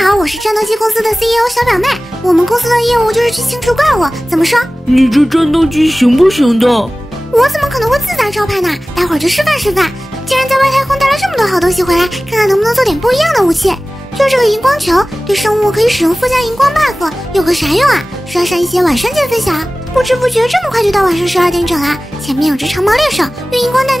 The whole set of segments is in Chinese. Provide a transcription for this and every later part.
好，我是战斗机公司的 CEO 小表妹。我们公司的业务就是去清除怪物，怎么说？你这战斗机行不行的？我怎么可能会自砸招牌呢？待会儿就示范示范。既然在外太空带了这么多好东西回来，看看能不能做点不一样的武器。就这个荧光球，对生物可以使用附加荧光 buff，有个啥用啊？刷上一些晚上见分享。不知不觉这么快就到晚上十二点整了。前面有只长毛猎手，用荧光弹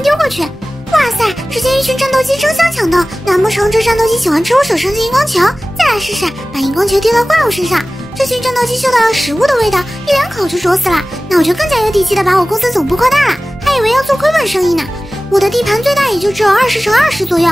丢过去。哇塞！只见一群战斗机争相抢斗，难不成这战斗机喜欢吃我手上的荧光球？再来试试，把荧光球丢到怪物身上。这群战斗机嗅到了食物的味道，一两口就啄死了。那我就更加有底气的把我公司总部扩大了，还以为要做亏本生意呢。我的地盘最大也就只有二十乘二十左右，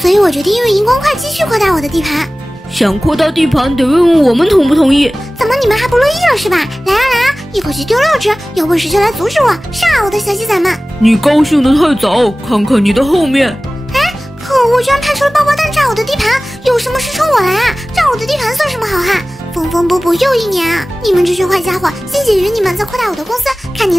所以我决定用荧光块继续扩大我的地盘。想扩大地盘得问问我们同不同意？怎么你们还不乐意了是吧？来啊来啊，一口气丢六只，有本事就来阻止我！上啊，我的小鸡仔们！你高兴的太早，看看你的后面。哎，可恶，居然派出了爆爆蛋炸我的地盘！有什么事冲我来啊？炸我的地盘算什么好汉？缝缝补补又一年啊！你们这群坏家伙，先解决你们，再扩大我的公司。看你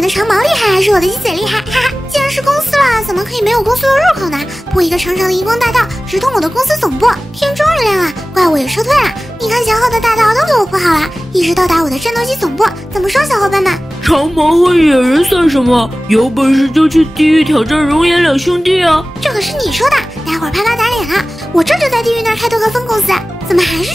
的长毛厉害，还是我的鸡嘴厉害？哈哈！既然是公司了，怎么可以没有公司的入口呢？铺一个长长的荧光大道，直通我的公司总部。天终于亮了，怪物也撤退了。你看前后的大道都给我铺好了，一直到达我的战斗机总部。怎么说，小伙伴们？长毛和野人算什么？有本事就去地狱挑战熔岩两兄弟啊！这可是你说的，待会儿啪啪打脸啊！我这就在地狱那儿开多个分公司。怎么还是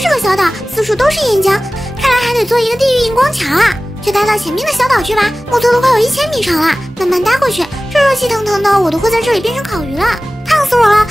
这个小岛？四处都是岩浆，看来还得做一个地狱荧光桥啊！就搭到前面的小岛去吧。我做的快有一千米长了，慢慢搭过去。这热气腾腾的，我都会在这里变成烤鱼了，烫死我了！啊，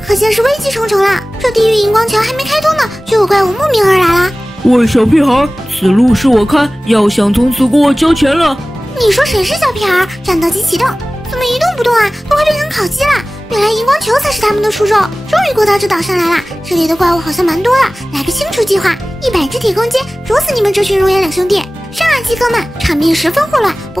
可见是危机重重了。这地狱荧光桥还没开通呢，就有怪物慕名而来了。喂，小屁孩，此路是我开，要想从此过交钱了。你说谁是小屁孩？战斗机启动，怎么一动不动啊？都快变成烤鸡了。原来荧光球才是他们的出肉。终于过到这岛上来了，这里的怪物好像蛮多了，来个清除计划，一百只铁公鸡啄死你们这群熔岩两兄弟。上啊，鸡哥们！场面十分混乱，不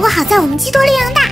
过好在我们鸡多力量大，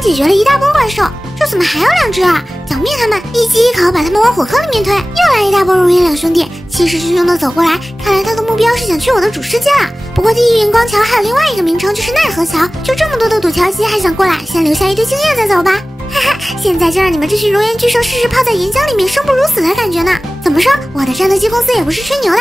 解决了一大波怪兽。这怎么还有两只啊？剿灭他们，一击一口把他们往火坑里面推。又来一大波熔岩两兄弟，气势汹汹的走过来，看来他的目标是想去我的主世界了。不过地狱荧光桥还有另外一个名称，就是奈何桥。就这么多的堵桥机，还想过来？先留下一堆经验再走吧。哈哈，现在就让你们这群熔岩巨兽试试泡在岩浆里面生不如死的感觉呢。怎么说，我的战斗机公司也不是吹牛的。